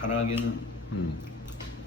가라하게는 음.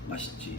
맛있지.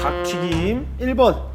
닭튀김 1번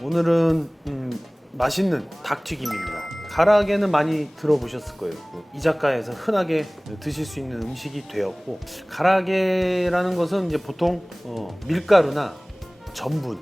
오늘은 음, 맛있는 닭튀김입니다. 가라아게는 많이 들어보셨을 거예요. 그 이자카야에서 흔하게 드실 수 있는 음식이 되었고 가라아게라는 것은 이제 보통 어, 밀가루나 전분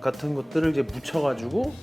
같은 것들을 이제 묻혀가지고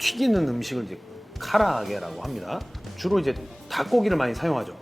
튀기는 음식을 이제 카라아게라고 합니다. 주로 이제 닭고기를 많이 사용하죠.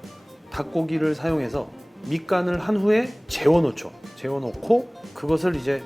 닭고기를 사용해서 밑간을 한 후에 재워놓죠. 재워놓고 그것을 이제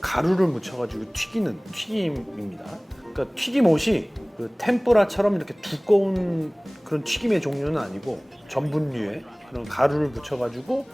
가루를 묻혀가지고 튀기는 튀김입니다. 그러니까 튀김옷이 그 템뿌라처럼 이렇게 두꺼운 그런 튀김의 종류는 아니고 전분류의 그런 가루를 묻혀가지고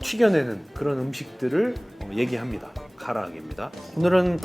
튀겨내는 그런 음식들을 어, 얘기합니다. 가라아게입니다. 오늘은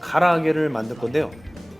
가라아게를 만들 건데요.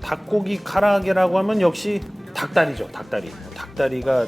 닭고기 가라아게라고 하면 역시 닭다리죠. 닭다리. 닭다리가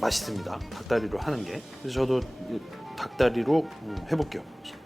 맛있습니다. 닭다리로 하는 게. 그래서 저도 이 닭다리로 음, 해볼게요.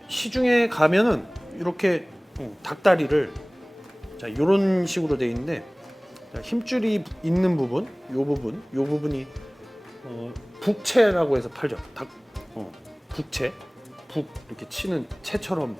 시중에 가면은 이렇게 음, 닭다리를 자 이런 식으로 돼 있는데 자, 힘줄이 있는 부분, 요 부분, 요 부분이 어, 북채라고 해서 팔죠. 닭, 어, 북채, 북 이렇게 치는 채처럼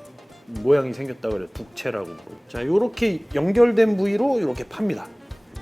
모양이 생겼다 그래요. 북채라고. 자, 요렇게 연결된 부위로 이렇게 팝니다.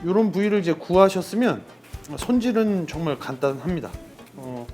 요런 부위를 이제 구하셨으면 손질은 정말 간단합니다. 어,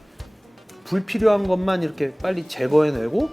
불필요한 것만 이렇게 빨리 제거해내고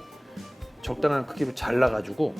적당한 크기로 잘라가지고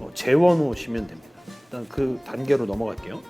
어, 재워 놓으시면 됩니다. 일단 그 단계로 넘어갈게요.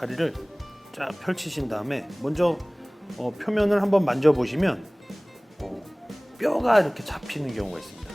다리를 쫙 펼치신 다음에 먼저 어, 표면을 한번 만져보시면 어, 뼈가 이렇게 잡히는 경우가 있습니다.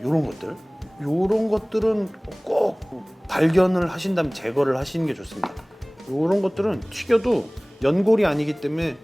이런 것들, 이런 것들은 꼭 발견을 하신 다음에 제거를 하시는 게 좋습니다. 이런 것들은 튀겨도 연골이 아니기 때문에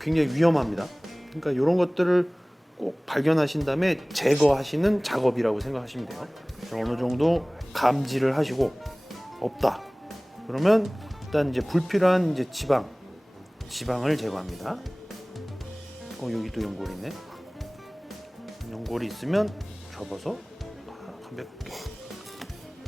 굉장히 위험합니다. 그러니까 이런 것들을 꼭 발견하신 다음에 제거하시는 작업이라고 생각하시면 돼요. 자, 어느 정도 감지를 하시고 없다. 그러면 일단 이제 불필요한 이제 지방, 지방을 제거합니다. 어 여기도 연골 있네. 연골이 있으면 접어서 아, 가볍게.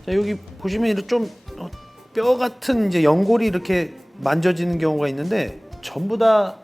자 여기 보시면 이렇게 좀뼈 같은 이제 연골이 이렇게 만져지는 경우가 있는데 전부 다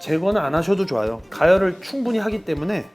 제거는 안 하셔도 좋아요. 가열을 충분히 하기 때문에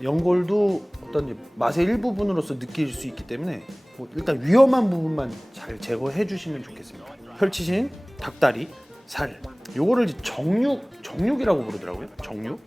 연골도 어떤 맛의 일부분으로서 느낄 수 있기 때문에 뭐 일단 위험한 부분만 잘 제거해 주시면 좋겠습니다. 펼치신 닭다리, 살, 요거를 정육, 정육이라고 부르더라고요. 정육,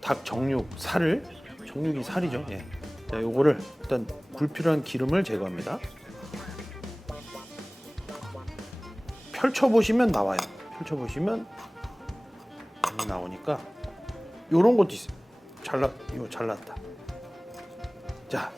닭 정육, 살을 정육이 살이죠. 예. 자, 요거를 일단 불필요한 기름을 제거합니다. 펼쳐 보시면 나와요. 펼쳐 보시면 나오니까 요런 것도 있어요. 잘라 이거 잘랐다. 자,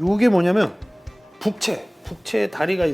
요게 뭐냐면 북채, 북채 다리가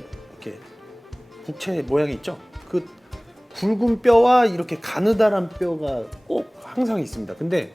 북채 모양이 있죠. 그 굵은 뼈와 이렇게 가느다란 뼈가 꼭 항상 있습니다. 근데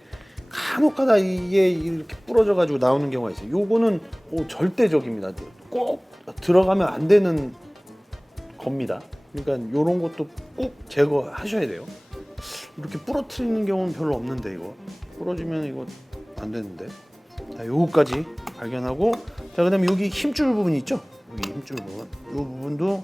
간혹가다 이게 이렇게 부러져 가지고 나오는 경우가 있어요. 요거는 오, 절대적입니다. 꼭 들어가면 안 되는 겁니다. 그러니까 요런 것도 꼭 제거하셔야 돼요. 이렇게 부러뜨리는 경우는 별로 없는데 이거 부러지면 이거 안 되는데 자 요거까지 발견하고 자 그다음에 여기 힘줄 부분이 있죠 여기 힘줄 부분 요 부분도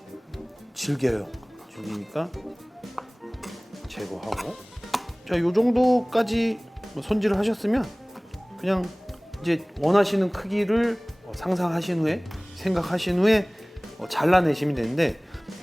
질겨요. 질기니까 제거하고. 자 요 정도까지 뭐 손질을 하셨으면 그냥 이제 원하시는 크기를 어, 상상하신 후에 생각하신 후에 어, 잘라내시면 되는데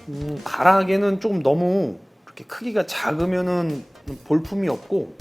음, 가라하게는 조금 너무 이렇게 크기가 작으면은 볼품이 없고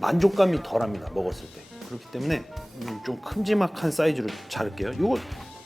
만족감이 덜합니다 먹었을 때. 그렇기 때문에 음, 좀 큼지막한 사이즈로 자를게요. 이거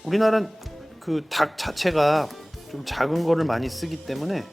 우리나라 그 닭 자체가 좀 작은 거를 많이 쓰기 때문에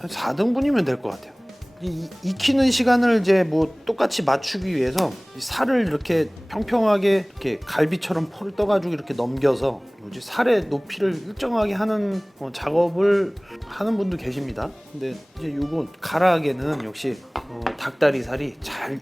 한 4등분이면 될 것 같아요 이, 이- 익히는 시간을 이제 뭐 똑같이 맞추기 위해서 이 살을 이렇게 평평하게 이렇게 갈비처럼 폴을 떠가지고 이렇게 넘겨서 뭐지 살의 높이를 일정하게 하는 어, 작업을 하는 분도 계십니다. 근데 이제 요거 가라하게는 역시 어, 닭다리 살이 잘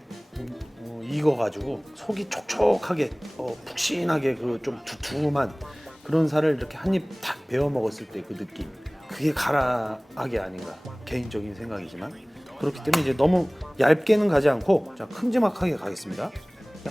어, 익어가지고 속이 촉촉하게 어, 푹신하게 그 좀 두툼한 그런 살을 이렇게 한 입 탁 베어 먹었을 때 그 느낌 그게 가라하게 아닌가 개인적인 생각이지만 그렇기 때문에 이제 너무 얇게는 가지 않고 자 큼지막하게 가겠습니다.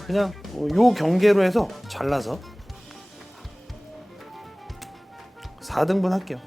그냥 어, 요 경계로 해서 잘라서 4등분 할게요.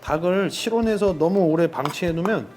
닭을 실온에서 너무 오래 방치해 놓으면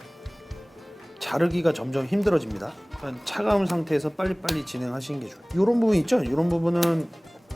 자르기가 점점 힘들어집니다. 그러니까 차가운 상태에서 빨리빨리 진행하시는 게 좋아요. 이런 부분 있죠? 이런 부분은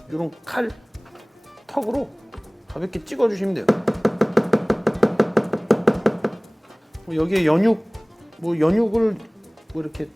이런 칼 턱으로 가볍게 찍어 주시면 돼요. 뭐 여기에 연육 뭐 연육을 뭐 이렇게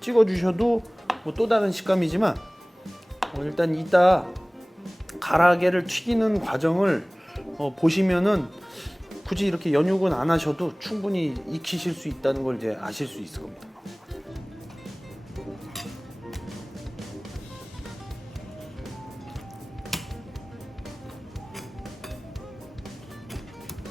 찍어 주셔도 뭐 또 다른 식감이지만 어, 일단 이따 가라게를 튀기는 과정을 어, 보시면은 굳이 이렇게 연육은 안 하셔도 충분히 익히실 수 있다는 걸 이제 아실 수 있을 겁니다.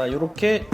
자, 이렇게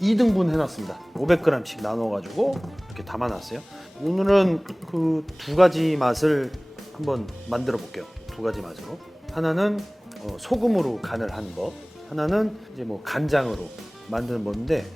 2등분 해놨습니다. 500g씩 나눠가지고 이렇게 담아놨어요. 오늘은 그 두 가지 맛을 한번 만들어 볼게요. 두 가지 맛으로. 하나는 어, 소금으로 간을 한 법, 하나는 이제 뭐 간장으로 만드는 법인데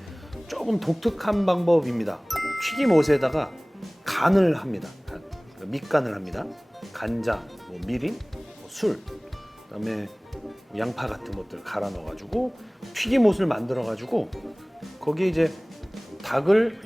조금 독특한 방법입니다. 튀김옷에다가 간을 합니다. 간. 그러니까 밑간을 합니다. 간장, 뭐 미림, 뭐 술, 그다음에 양파 같은 것들 갈아 넣어가지고 튀김옷을 만들어가지고 거기에 이제 닭을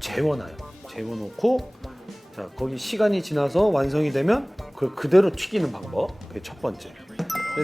재워놔요. 재워놓고 자 거기 시간이 지나서 완성이 되면 그걸 그대로 튀기는 방법. 그게 첫 번째.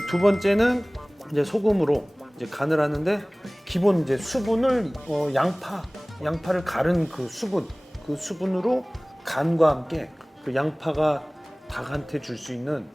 두 번째는 이제 소금으로 이제 간을 하는데 기본 이제 수분을 어, 양파 양파를 갈은 그 수분 그 수분으로 간과 함께 그 양파가 닭한테 줄 수 있는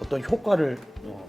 어떤 효과를 어,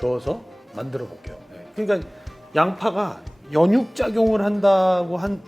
줘서 만들어 볼게요. 네. 그러니까 양파가 연육 작용을 한다고 한,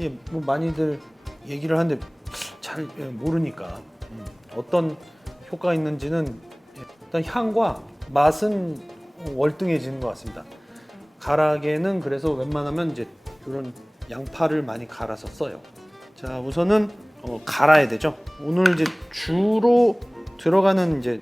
예, 뭐 많이들 얘기를 하는데 잘 예, 모르니까 음, 어떤 효과가 있는지는 예, 일단 향과 맛은 월등해지는 것 같습니다. 가락에는 그래서 웬만하면 이제 이런 양파를 많이 갈아서 써요. 자 우선은 어, 갈아야 되죠. 오늘 이제 주로 들어가는 이제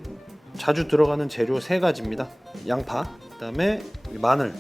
자주 들어가는 재료 세 가지입니다. 양파, 그다음에 마늘,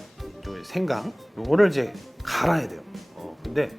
요 생강. 요거를 이제 갈아야 돼요. 어, 근데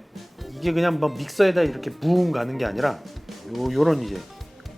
이게 그냥 막 믹서에다 이렇게 부음 가는 게 아니라 요 요런 이제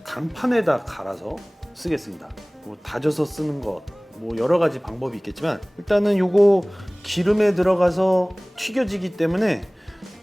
강판에다 갈아서 쓰겠습니다. 뭐 다져서 쓰는 것, 뭐 여러 가지 방법이 있겠지만 일단은 요거 기름에 들어가서 튀겨지기 때문에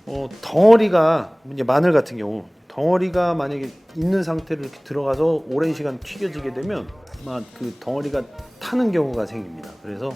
어, 덩어리가 이제 마늘 같은 경우 덩어리가 만약에 있는 상태로 이렇게 들어가서 오랜 시간 튀겨지게 되면 아마 그 덩어리가 타는 경우가 생깁니다. 그래서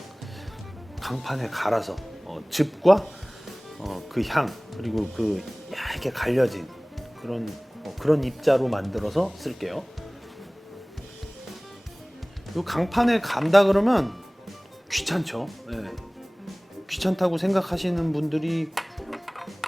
강판에 갈아서 어, 즙과 어, 그 향 그리고 그 얇게 갈려진 그런 어, 그런 입자로 만들어서 쓸게요. 요 강판에 간다 그러면 귀찮죠. 예. 귀찮다고 생각하시는 분들이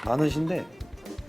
많으신데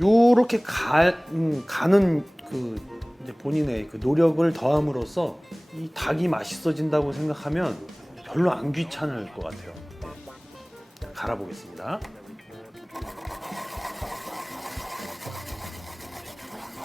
요렇게 가, 음, 가는 그 이제 본인의 그 노력을 더함으로써 이 닭이 맛있어진다고 생각하면 별로 안 귀찮을 것 같아요. 네. 갈아보겠습니다.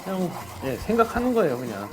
그냥 예, 생각하는 거예요, 그냥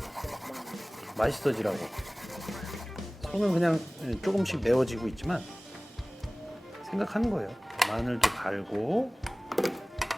맛있어지라고. 손은 그냥 예, 조금씩 매워지고 있지만 생각하는 거예요. 마늘도 갈고,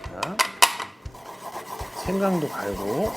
자, 생강도 갈고.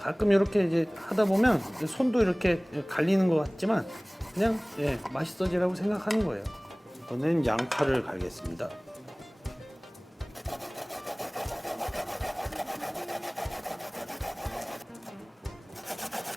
가끔 이렇게 이제 하다 보면 손도 이렇게 갈리는 것 같지만 그냥 예, 맛있어지라고 생각하는 거예요. 이번엔 양파를 갈겠습니다.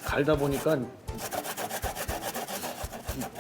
갈다 보니까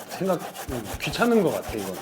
생각 음, 귀찮은 것 같아 이건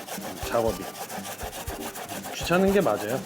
작업이 귀찮은 게 맞아요.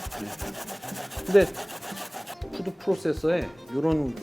네. 근데 푸드 프로세서에 이런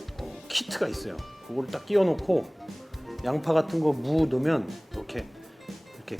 키트가 있어요. 그걸 딱 끼워놓고 양파 같은 거 무 넣으면 이렇게 이렇게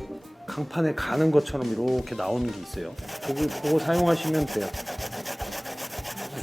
강판에 가는 것처럼 이렇게 나오는 게 있어요. 그거, 그거 사용하시면 돼요.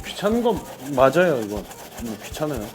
귀찮은 거 맞아요 이건 음, 귀찮아요. 네.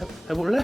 해, 해볼래?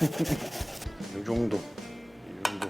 이 정도. 이 정도.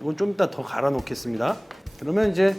이건 좀 이따 더 갈아 놓겠습니다. 그러면 이제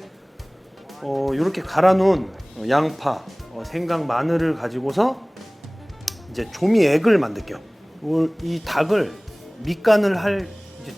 어, 이렇게 갈아 놓은 어, 양파, 어, 생강 마늘을 가지고서 이제 조미액을 만들게요. 요- 이 닭을 밑간을 할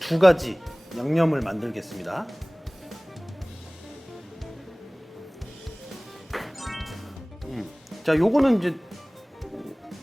두 가지 양념을 만들겠습니다. 음. 자, 요거는 이제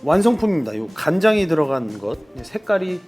완성품입니다. 요 간장이 들어간 것 색깔이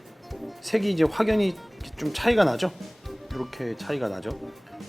색이 이제 확연히 좀 차이가 나죠. 이렇게 차이가 나죠.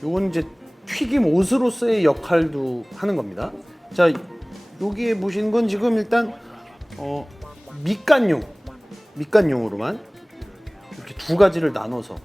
요건 이제 튀김 옷으로서의 역할도 하는 겁니다. 자, 여기에 보시는 건 지금 일단 어, 밑간용, 밑간용으로만 이렇게 두 가지를 나눠서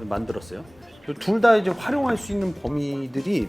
만들었어요. 둘 다 이제 활용할 수 있는 범위들이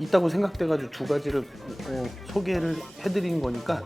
있다고 생각돼가지고 두 가지를 어, 소개를 해드린 거니까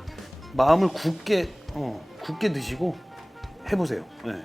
마음을 굳게 어, 굳게 드시고 해보세요. 네.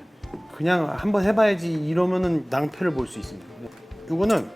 그냥 한번 해봐야지 이러면은 낭패를 볼 수 있습니다. 이거는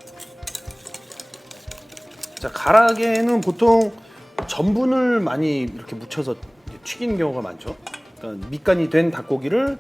자 가락에는 보통 전분을 많이 이렇게 묻혀서 튀기는 경우가 많죠. 그러니까 밑간이 된 닭고기를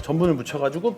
전분을 묻혀가지고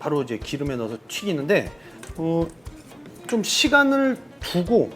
바로 이제 기름에 넣어서 튀기는데 어, 좀 시간을 두고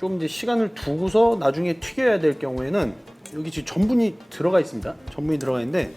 좀 이제 시간을 두고서 나중에 튀겨야 될 경우에는 여기 지금 전분이 들어가 있습니다. 전분이 들어가 있는데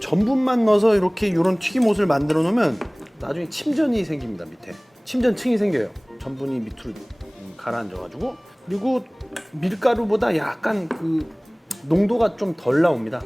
전분만 넣어서 이렇게 이런 튀김옷을 만들어 놓으면 나중에 침전이 생깁니다 밑에 침전층이 생겨요. 전분이 밑으로 음, 가라앉아가지고 그리고 밀가루보다 약간 그 농도가 좀 덜 나옵니다.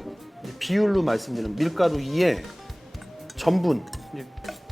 비율로 말씀드리면 밀가루 2에 전분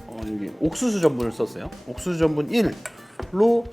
어, 여기 옥수수 전분을 썼어요. 옥수수 전분 1로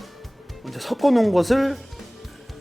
이제 섞어 놓은 것을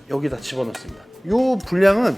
여기다 집어넣습니다. 요 분량은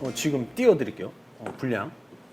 어, 지금 띄워 드릴게요. 어, 분량.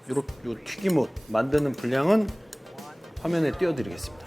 요렇게 요 튀김옷 만드는 분량은 화면에 띄워 드리겠습니다.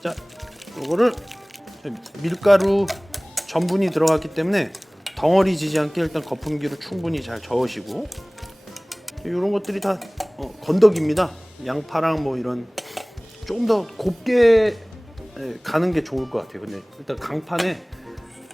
자, 요거를 밀가루 전분이 들어갔기 때문에 덩어리 지지 않게 일단 거품기로 충분히 잘 저으시고 이런 것들이 다 어, 건더기입니다. 양파랑 뭐 이런 조금 더 곱게 에, 가는 게 좋을 것 같아요. 근데 일단 강판에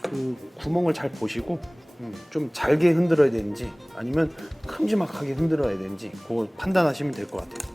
그 구멍을 잘 보시고 음, 좀 잘게 흔들어야 되는지 아니면 큼지막하게 흔들어야 되는지 그거 판단하시면 될 것 같아요.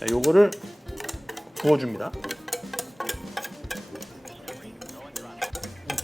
자, 요거를 부어줍니다.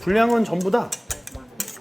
분량은 전부 다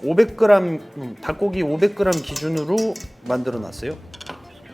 500g 음, 닭고기 500g 기준으로 만들어 놨어요.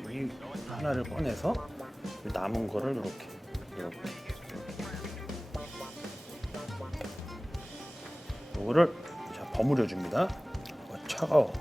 이 하나를 꺼내서 남은 거를 이렇게 이렇게 요거를 자 버무려 줍니다. 어, 차가워.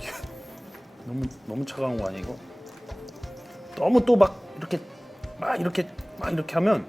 너무 너무 차가운 거 아니고 너무 또 막 이렇게 막 이렇게 막 이렇게 하면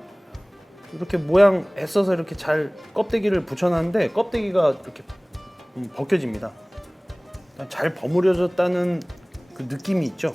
이렇게 모양 애써서 이렇게 잘 껍데기를 붙여놨는데 껍데기가 이렇게 음, 벗겨집니다. 잘 버무려졌다는 그 느낌이 있죠.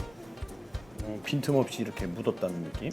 어, 빈틈없이 이렇게 묻었다는 느낌.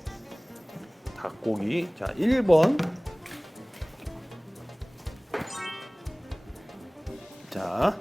닭고기 자 1번 자,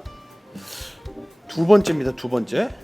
두 번째입니다. 두 번째.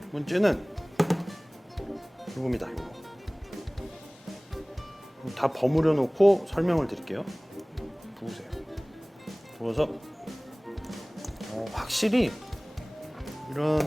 두 번째는 이겁니다. 다 버무려 놓고 설명을 드릴게요. 부으세요. 부어서 어, 확실히 이런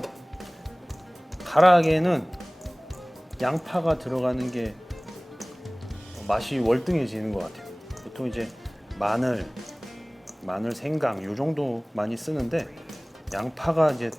가락에는 양파가 들어가는 게 맛이 월등해지는 것 같아요. 보통 이제 마늘, 마늘, 생강 요 정도 많이 쓰는데 양파가 이제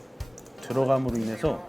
들어감으로 인해서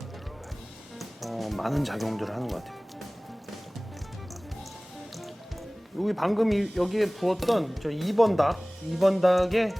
어, 많은 작용들을 하는 것 같아요. 여기 방금 이- 여기에 부었던 저 2번 닭, 2번 닭의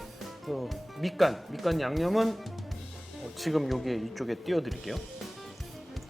그 밑간, 밑간 양념은 어, 지금 여기 이쪽에 띄워드릴게요.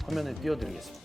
화면에 띄워드리겠습니다.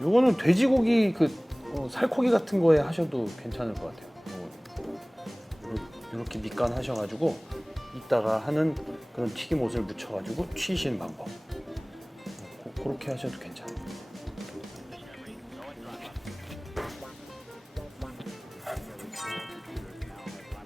요거는 돼지고기 그 어, 살코기 같은 거에 하셔도 괜찮을 것 같아요. 이렇게 밑간 하셔가지고 이따가 하는 그런 튀김옷을 묻혀가지고 튀시는 방법. 고- 그렇게 하셔도 괜찮아요.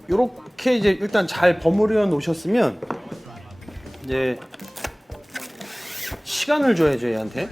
이렇게 이제 일단 잘 버무려 놓으셨으면 이제 시간을 줘야죠 얘한테.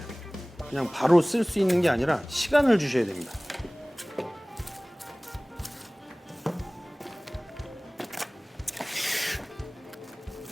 그냥 바로 쓸 수 있는 게 아니라 시간을 주셔야 됩니다.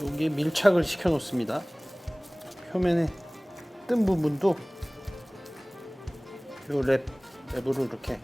여기에 밀착을 시켜 놓습니다. 표면에 뜬 부분도 요 랩, 랩으로 이렇게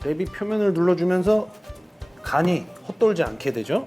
랩이 표면을 눌러주면서 간이 헛돌지 않게 되죠.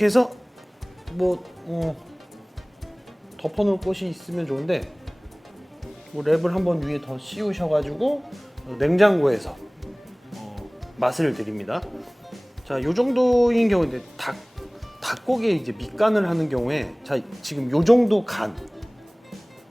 이렇게 해서 뭐 어, 덮어놓을 곳이 있으면 좋은데 뭐 랩을 한번 위에 더 씌우셔가지고 어, 냉장고에서 어, 맛을 드립니다. 자, 요 정도인 경우인데 닭 닭고기에 이제 밑간을 하는 경우에 자 지금 요 정도 간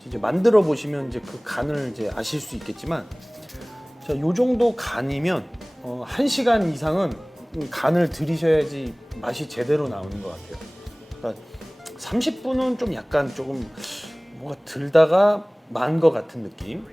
이제 만들어 보시면 이제 그 간을 이제 아실 수 있겠지만 자, 요 정도 간이면 어, 1시간 이상은 간을 들이셔야지 맛이 제대로 나오는 것 같아요. 그러니까 30분은 좀 약간 조금 뭔가 들다가 만 것 같은 느낌.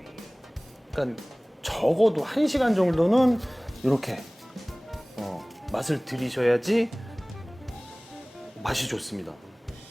그러니까 적어도 1시간 정도는 이렇게 어, 맛을 들이셔야지 맛이 좋습니다.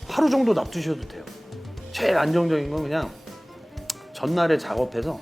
하루 정도 놔두셔도 돼요. 제일 안정적인 건 그냥 전날에 작업해서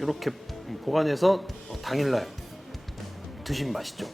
이렇게 보관해서 당일날 드시면 맛있죠.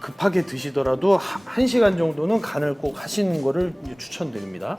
급하게 드시더라도 하- 한 시간 정도는 간을 꼭 하시는 이제 추천드립니다.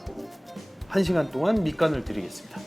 한 시간 동안 밑간을 드리겠습니다.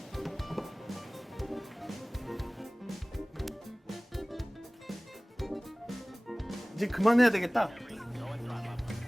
이제 그만해야 되겠다.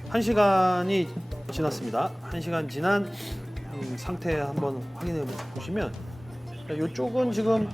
한 시간이 지났습니다. 한 시간 지난 음, 상태 한번 확인해 보시면 이쪽은 지금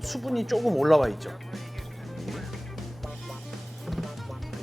수분이 조금 올라와 있죠.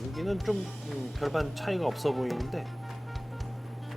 여기는 좀 음, 별반 차이가 없어 보이는데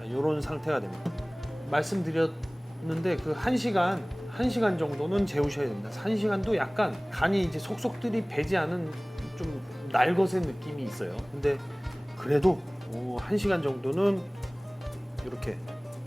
이런 상태가 됩니다. 말씀드렸는데 그한 시간 한 시간 정도는 재우셔야 됩니다. 한 시간도 약간 간이 이제 속속들이 배지 않은 좀 날것의 느낌이 있어요. 근데 그래도 어, 한 시간 정도는 이렇게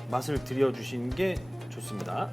맛을 들여주시는 게 좋습니다.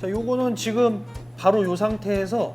자, 요거는 지금 바로 요 상태에서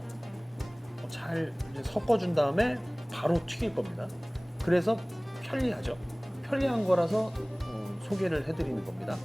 잘 섞어준 다음에 바로 튀길 겁니다. 그래서 편리하죠. 편리한 거라서 어, 소개를 해드리는 겁니다.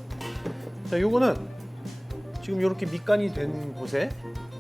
자, 요거는 지금 이렇게 밑간이 된 곳에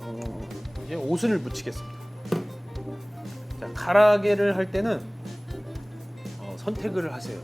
어, 이제 옷을 묻히겠습니다. 자, 가라게를 할 때는 어, 선택을 하세요.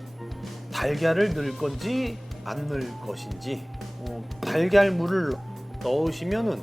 달걀을 넣을 건지 안 넣을 것인지 어, 달걀물을 넣으시면은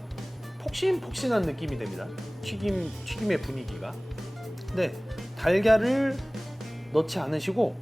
폭신폭신한 느낌이 됩니다. 튀김 튀김의 분위기가. 근데 달걀을 넣지 않으시고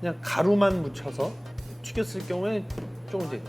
그냥 가루만 묻혀서 튀겼을 경우에 좀 이제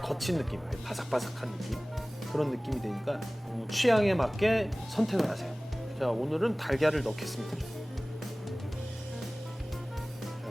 거친 느낌, 바삭바삭한 느낌 그런 느낌이 되니까 어, 취향에 맞게 선택을 하세요. 자 오늘은 달걀을 넣겠습니다. 자,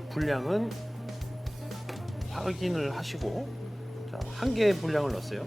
분량은 확인을 하시고 자, 한 개의 분량을 넣었어요.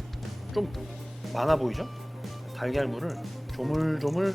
좀 많아 보이죠? 달걀물을 조물조물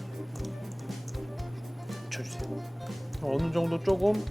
묻혀주세요. 어느 정도 조금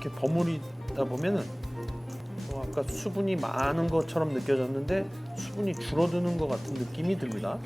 이렇게 버무리다 보면은 어, 아까 수분이 많은 것처럼 느껴졌는데 수분이 줄어드는 것 같은 느낌이 듭니다.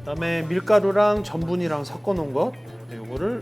그다음에 밀가루랑 전분이랑 섞어 놓은 것 이거를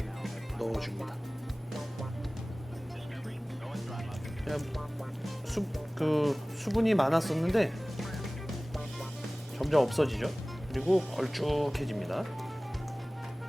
넣어줍니다. 수, 그 수분이 많았었는데 점점 없어지죠. 그리고 걸쭉해집니다.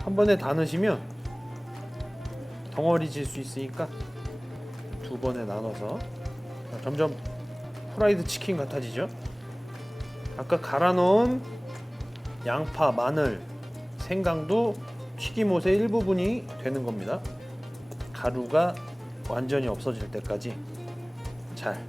한 번에 다 넣으시면 덩어리 질 수 있으니까 두 번에 나눠서 자, 점점 프라이드 치킨 같아지죠. 아까 갈아 넣은 양파, 마늘, 생강도 튀김옷의 일부분이 되는 겁니다. 가루가 완전히 없어질 때까지 잘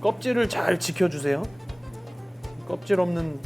껍질을 잘 지켜주세요. 껍질 없는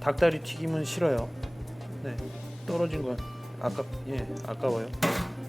닭다리 튀김은 싫어요. 네, 떨어진 건 아까 예 아까워요.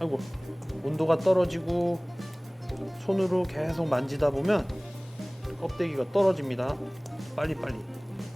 아이고 온도가 떨어지고 손으로 계속 만지다 보면 껍데기가 떨어집니다. 빨리 빨리.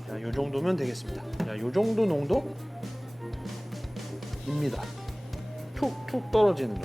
자, 요 정도면 되겠습니다. 자, 요 정도 농도입니다. 툭툭 떨어지는.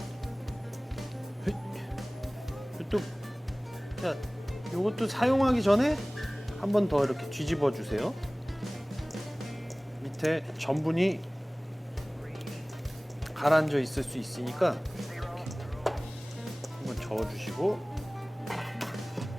휘. 또, 자, 요것도 사용하기 전에 한 번 더 이렇게 뒤집어 주세요. 밑에 전분이 가라앉아 있을 수 있으니까 한번 저어 주시고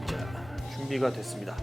자 준비가 됐습니다.